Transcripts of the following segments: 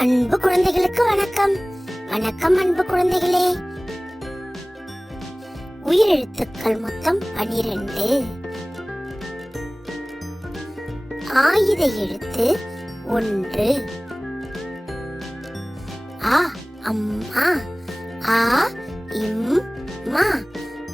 அன்பு குழந்தைகளுக்கு வணக்கம். வணக்கம் அன்பு குழந்தைகளே. உயிரெழுத்துக்கள் மொத்தம் பனிரெண்டு. ஆயுத எழுத்து ஒன்று. ஆ அம்மா. ஆ இம் மா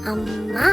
அம்மா.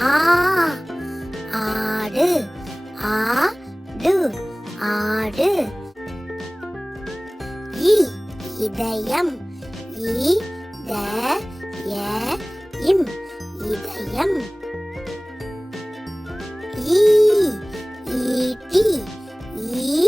ஆ ஆடு. ஆடு ஆடு. இ இதயம் இ த ய இம் இதயம். ஈ ஈட்டி ஈ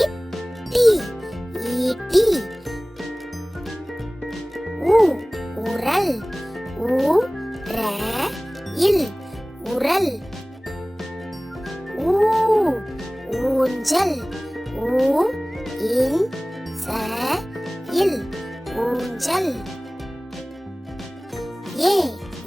இட்டி ஈட்டி. உ உரல் உ ர இல் உரல். ஊ ஊஞ்சல் ஊ இன் ச இல் ஊஞ்சல். ஏ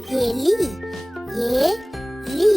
எலி. ஏ லி.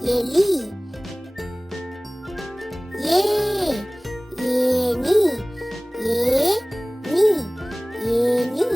எலி. ஏ ஏனி ஏ நீ ஏனி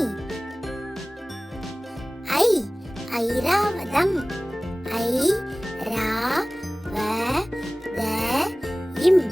ஐ ஐராவதம். ஐ ரா வ த இம்.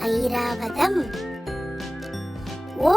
ஐராவதம். ஓ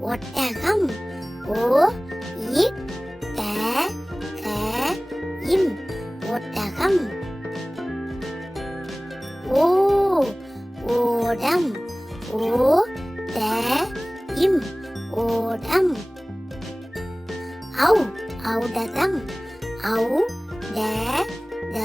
ஒட்டகம். ஓ இட் ட க இம். ஒட்டகம். ஓ ஓடம். ஓ ட இம். ஓடம். ஔ ஔடதம். ஔ ட த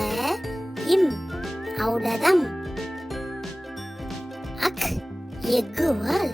இம். ஔடதம். அக் எக்குவால்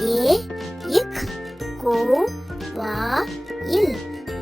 ஏ இக் கோ வா இல்.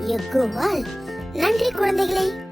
எக்குவால் நன்றி குழந்தைகளே.